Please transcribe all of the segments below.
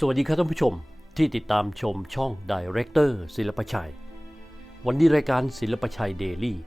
สวัสดีครับท่านผู้ชมที่ติดตามชมช่อง Director ศิลปชัย วันนี้รายการศิลปชัยเดลี่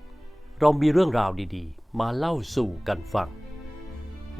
เรามีเรื่องราวดีๆ มาเล่าสู่กันฟัง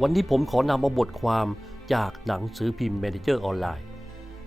วันนี้ผมขอนำเอาบทความจากหนังสือพิมพ์ Manager ออนไลน์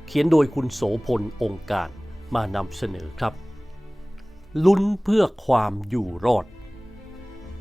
เขียนโดยคุณโสพลองค์การมานำเสนอครับ ลุ้นเพื่อความอยู่รอด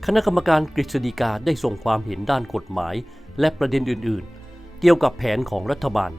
คณะกรรมการกฤษฎีกาได้ส่งความเห็นด้านกฎหมาย และประเด็นอื่นๆ เกี่ยวกับแผนของรัฐบาล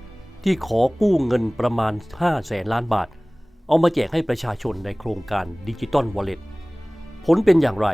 ที่ขอกู้เงินประมาณ 5 แสนล้านบาท เอามาแจกให้ประชาชนในโครงการดิจิตอลวอลเล็ตผลเป็นอย่างไร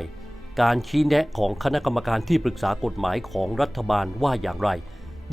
การชี้แนะของคณะกรรมการที่ปรึกษากฎหมายของรัฐบาลว่าอย่างไร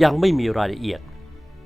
ยังไม่มีรายละเอียด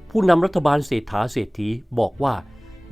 ผู้นำรัฐบาลเศรษฐาเศรษฐีบอกว่า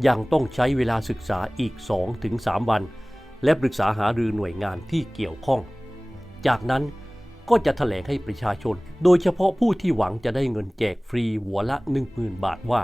ยังต้องใช้เวลาศึกษาอีก 2-3 วัน และปรึกษาหารือหน่วยงานที่เกี่ยวข้อง จากนั้น ก็จะแถลงให้ประชาชน โดยเฉพาะผู้ที่หวังจะได้เงินแจกฟรีหัวละ 10,000 บาทว่า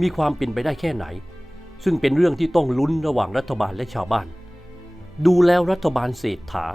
มีความเป็นไปได้แค่ไหน ซึ่งเป็นเรื่องที่ต้องลุ้นระหว่างรัฐบาลและชาวบ้าน ดูแล้วรัฐบาลเศรษฐา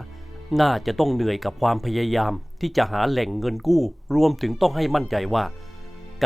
น่าจะต้องเหนื่อยกับความพยายามที่จะหาแหล่งเงินกู้ รวมถึงต้องให้มั่นใจว่า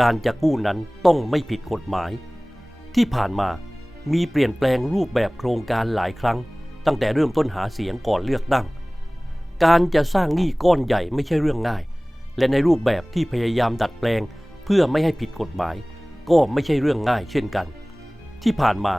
การจะกู้นั้นต้องไม่ผิดกฎหมาย ที่ผ่านมามีเปลี่ยนแปลงรูปแบบโครงการหลายครั้ง ตั้งแต่เริ่มต้นหาเสียงก่อนเลือกตั้ง การจะสร้างหนี้ก้อนใหญ่ไม่ใช่เรื่องง่าย และในรูปแบบที่พยายามดัดแปลง เพื่อไม่ให้ผิดกฎหมาย ก็ไม่ใช่เรื่องง่ายเช่นกัน ที่ผ่านมา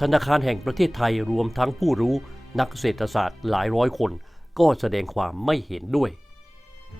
ธนาคารแห่งประเทศไทยรวมทั้งผู้รู้นักเศรษฐศาสตร์หลายร้อยคน ก็แสดงความไม่เห็นด้วย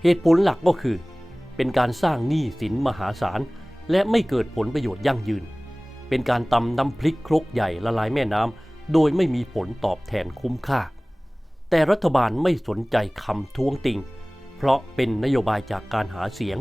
เหตุผลหลักก็คือ เป็นการสร้างหนี้สินมหาศาล และไม่เกิดผลประโยชน์ยั่งยืน เป็นการตำน้ำพริกครกใหญ่ละลายแม่น้ำโดยไม่มีผลตอบแทนคุ้มค่า แต่รัฐบาลไม่สนใจคำท้วงติง เพราะเป็นนโยบายจากการหาเสียง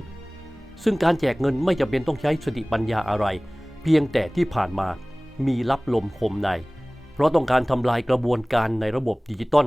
ซึ่งการแจกเงินไม่จำเป็นต้องใช้สติปัญญาอะไร เพียงแต่ที่ผ่านมามีรับลมคมใน เพราะต้องการทำลายกระบวนการในระบบดิจิตอล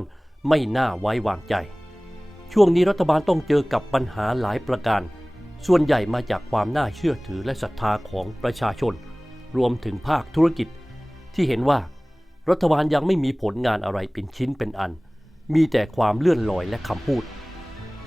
ไม่น่าไว้วางใจ ช่วงนี้รัฐบาลต้องเจอกับปัญหาหลายประการ ส่วนใหญ่มาจากความน่าเชื่อถือและศรัทธาของประชาชน รวมถึงภาคธุรกิจ ที่เห็นว่า รัฐบาลยังไม่มีผลงานอะไรเป็นชิ้นเป็นอัน มีแต่ความเลื่อนลอยและคำพูด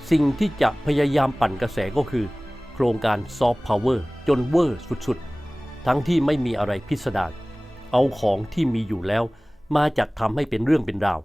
สิ่งที่จะพยายามปั่นกระแสก็คือ โครงการซอฟต์พาวเวอร์จนเวอร์สุดๆ ทั้งที่ไม่มีอะไรพิสดารเอาของที่มีอยู่แล้ว มาจัดทำให้เป็นเรื่องเป็นราว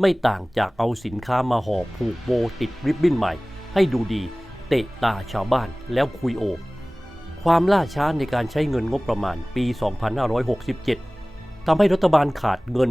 ไม่ต่างจากเอาสินค้ามาห่อผูกโบติดริบบิ้นใหม่ ให้ดูดี เตะตาชาวบ้านแล้วคุยโอ ความล่าช้าในการใช้เงินงบประมาณปี 2567ทำให้รัฐบาลขาดเงิน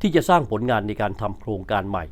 ที่จะสร้างผลงานในการทำโครงการใหม่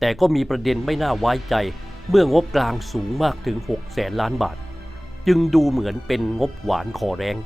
แต่ก็มีประเด็นไม่น่าไว้ใจเมื่องบกลางสูงมากถึง 6 แสนล้านบาท จึงดูเหมือนเป็นงบหวานคอแรง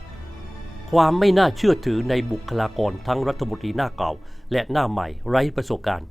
ความไม่น่าเชื่อถือในบุคลากรทั้งรัฐมนตรีหน้าเก่า และหน้าใหม่ไร้ประสบการณ์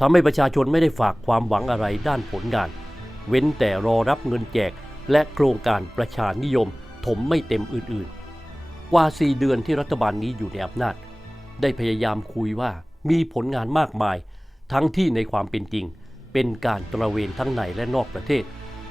ทำให้ประชาชนไม่ได้ฝากความหวังอะไรด้านผลงาน เว้นแต่รอรับเงินแจก และโครงการประชานิยมถมไม่เต็มอื่นๆ กว่า 4 เดือนที่รัฐบาลนี้อยู่ในอำนาจ ได้พยายามคุยว่า มีผลงานมากมาย ทั้งที่ในความเป็นจริง เป็นการตระเวนทั้งในและนอกประเทศ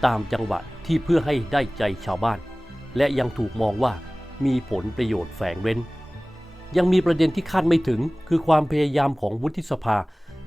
ตามจังหวะที่เพื่อให้ได้ใจชาวบ้าน และยังถูกมองว่ามีผลประโยชน์แฝงเร้น ยังมีประเด็นที่คาดไม่ถึง คือความพยายามของวุฒิสภา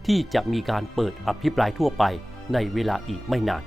ที่จะมีการเปิดอภิปรายทั่วไปในเวลาอีกไม่นาน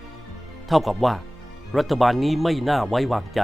เท่ากับว่า รัฐบาลนี้ไม่น่าไว้วางใจ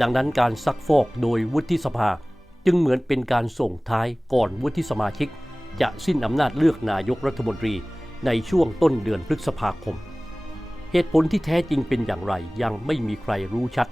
ดังนั้นการซักฟอกโดยวุฒิสภาจึงเหมือนเป็นการส่งท้ายก่อนวุฒิสมาชิก จะสิ้นอำนาจเลือกนายกรัฐมนตรีในช่วงต้นเดือนพฤษภาคม เหตุผลที่แท้จริงเป็นอย่างไรยังไม่มีใครรู้ชัด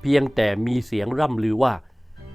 เพียงแต่มีเสียงร่ำลือว่า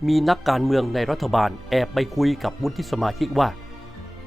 มีนักการเมืองในรัฐบาลแอบไปคุยกับวุฒิสมาชิกว่า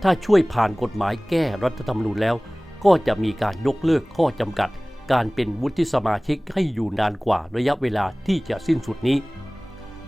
ถ้าช่วยผ่านกฎหมายแก้รัฐธรรมนูญแล้ว ก็จะมีการยกเลิกข้อจำกัด การเป็นวุฒิสมาชิกให้อยู่นานกว่าระยะเวลาที่จะสิ้นสุดนี้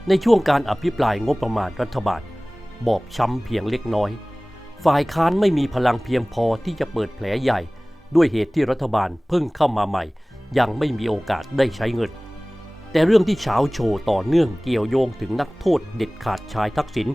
ในช่วงการอภิปรายงบประมาณรัฐบาล บอบช้ำเพียงเล็กน้อย ฝ่ายค้านไม่มีพลังเพียงพอที่จะเปิดแผลใหญ่ ด้วยเหตุที่รัฐบาลเพิ่งเข้ามาใหม่ ยังไม่มีโอกาสได้ใช้เงิน แต่เรื่องที่เฉาโชว์ต่อเนื่องเกี่ยวโยงถึงนักโทษเด็ดขาดชายทักษิณ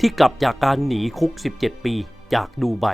ที่กลับจากการหนีคุก 17 ปีจากดูไบ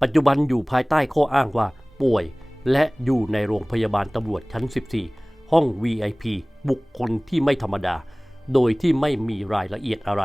ปัจจุบันอยู่ภายใต้ข้ออ้างว่าป่วยและอยู่ในโรงพยาบาลตำรวจชั้น 14 ห้อง VIP บุคคลที่ไม่ธรรมดา โดยที่ไม่มีรายละเอียดอะไร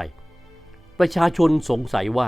ประชาชนสงสัยว่า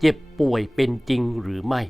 เจ็บป่วยเป็นจริงหรือไม่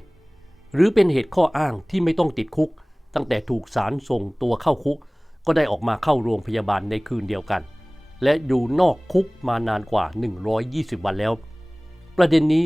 หรือเป็นเหตุข้ออ้างที่ไม่ต้องติดคุก ตั้งแต่ถูกศาลส่งตัวเข้าคุก ก็ได้ออกมาเข้าโรงพยาบาลในคืนเดียวกัน และอยู่นอกคุกมานานกว่า 120 วันแล้ว ประเด็นนี้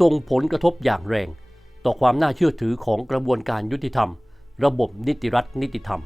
ส่งผลกระทบอย่างแรง ต่อความน่าเชื่อถือของกระบวนการยุติธรรม ระบบนิติรัฐนิติธรรม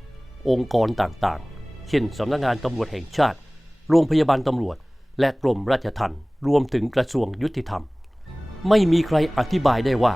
องค์กรต่างๆ เช่นสำนักงานตำรวจแห่งชาติ โรงพยาบาลตำรวจ และกรมราชทัณฑ์รวมถึงกระทรวงยุติธรรม ไม่มีใครอธิบายได้ว่า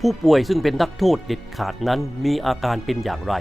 ผู้ป่วยซึ่งเป็นนักโทษเด็ดขาดนั้นมีอาการเป็นอย่างไร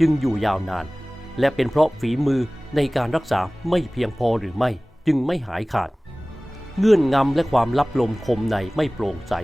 จึงอยู่ยาวนาน และเป็นเพราะฝีมือในการรักษาไม่เพียงพอหรือไม่ จึงไม่หายขาด เงื่อนงำและความลับลมคมในไม่โปร่งใส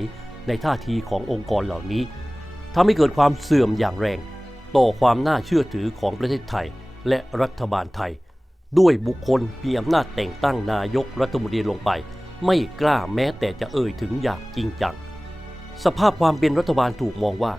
ในท่าทีขององค์กรเหล่านี้ทำให้เกิดความเสื่อมอย่างแรง ต่อความน่าเชื่อถือของประเทศไทยและรัฐบาลไทย ด้วยบุคคลมีอำนาจแต่งตั้งนายกรัฐมนตรีลงไป ไม่กล้าแม้แต่จะเอ่ยถึงอย่างจริงจัง สภาพความเป็นรัฐบาลถูกมองว่า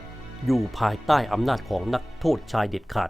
อยู่ภายใต้อำนาจของนักโทษชายเด็ดขาด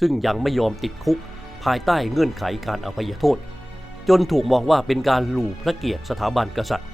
ซึ่งยังไม่ยอมติดคุก ภายใต้เงื่อนไขการอภัยโทษ จนถูกมองว่าเป็นการหลู่พระเกียรติสถาบันกษัตริย์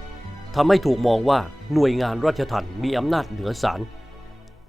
ทำให้ถูกมองว่าหน่วยงานราชทัณฑ์มีอำนาจเหนือศาล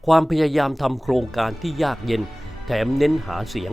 ความพยายามทำโครงการที่ยากเย็น แถมเน้นหาเสียง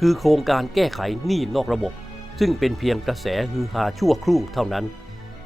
คือโครงการแก้ไขหนี้นอกระบบ ซึ่งเป็นเพียงกระแสฮือฮาชั่วครู่เท่านั้น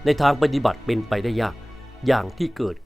ในทางปฏิบัติเป็นไปได้ยาก อย่างที่เกิด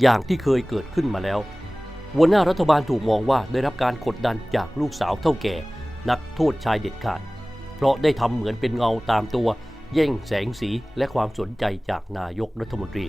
อย่างที่เคยเกิดขึ้นมาแล้วหัวหน้ารัฐบาลถูกมองว่าได้รับการกดดันจากลูกสาวเท่าแก่ นักโทษชายเด็ดขาด เพราะได้ทำเหมือนเป็นเงาตามตัว แย่งแสงสีและความสนใจจากนายกรัฐมนตรี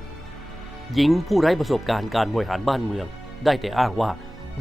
หญิงผู้ไร้ประสบการณ์การบริหารบ้านเมือง ได้แต่อ้างว่า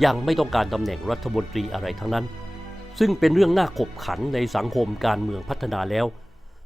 ยังไม่ต้องการตำแหน่งรัฐมนตรีอะไรทั้งนั้น ซึ่งเป็นเรื่องน่าขบขันในสังคมการเมืองพัฒนาแล้ว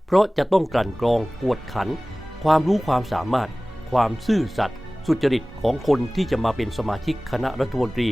เพราะจะต้องกลั่นกรองกวดขัน ความรู้ความสามารถ ความซื่อสัตย์สุจริตของคนที่จะมาเป็นสมาชิกคณะรัฐมนตรี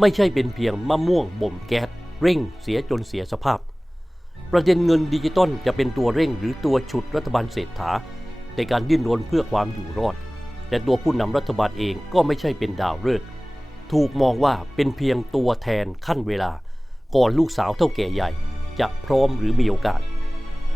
ไม่ใช่เป็นเพียงมะม่วงบ่มแก๊สเร่งเสียจนเสียสภาพ ประเด็นเงินดิจิตอลจะเป็นตัวเร่งหรือตัวฉุดรัฐบาลเศรษฐาในการดิ้นรนเพื่อความอยู่รอด แต่ตัวผู้นำรัฐบาลเองก็ไม่ใช่เป็นดาวฤกษ์ถูกมองว่าเป็นเพียงตัวแทนขั้นเวลา ก่อนลูกสาวเท่าแก่ใหญ่ จะพร้อมหรือมีโอกาส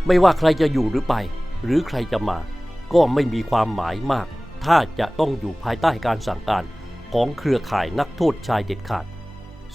ไม่ว่าใครจะอยู่หรือไป หรือใครจะมา ก็ไม่มีความหมายมาก ถ้าจะต้องอยู่ภายใต้การสั่งการของเครือข่ายนักโทษชายเด็ดขาด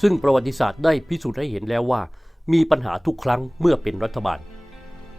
ซึ่งประวัติศาสตร์ได้พิสูจน์ให้เห็นแล้วว่า มีปัญหาทุกครั้งเมื่อเป็นรัฐบาล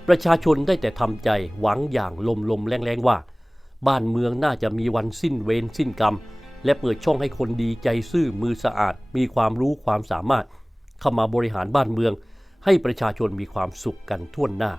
ประชาชนได้แต่ทำใจหวังอย่างลมๆแรงๆว่า บ้านเมืองน่าจะมีวันสิ้นเวรสิ้นกรรม และเปิดช่องให้คนดีใจซื่อมือสะอาด มีความรู้ความสามารถ เข้ามาบริหารบ้านเมือง ให้ประชาชนมีความสุขกันทั่วหน้า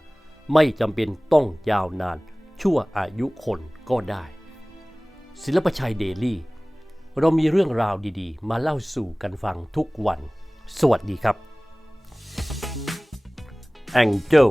ไม่จำเป็นต้องยาวนาน ชั่วอายุคนก็ได้ ศิลปชัยเดลี่ เรามีเรื่องราวดีๆ มาเล่าสู่กันฟังทุกวัน สวัสดีครับ Angel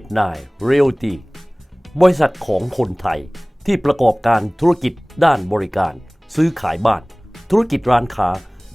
789 Realty บริษัทของคนไทยที่ประกอบการธุรกิจด้านบริการ ซื้อขายบ้าน ธุรกิจร้านค้า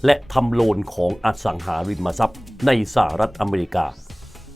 และทำโลนของอสังหาริมทรัพย์ในสหรัฐอเมริกา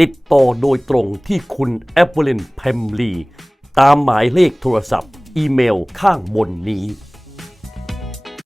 ติดต่อโดยตรงที่คุณแอปเปิลนเพมลีตามหมายเลขโทรศัพท์ อีเมลข้างบนนี้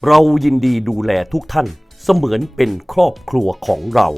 เรายินดีดูแลทุกท่านเสมือนเป็นครอบครัวของเรา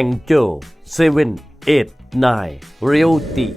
Angel 789 Realty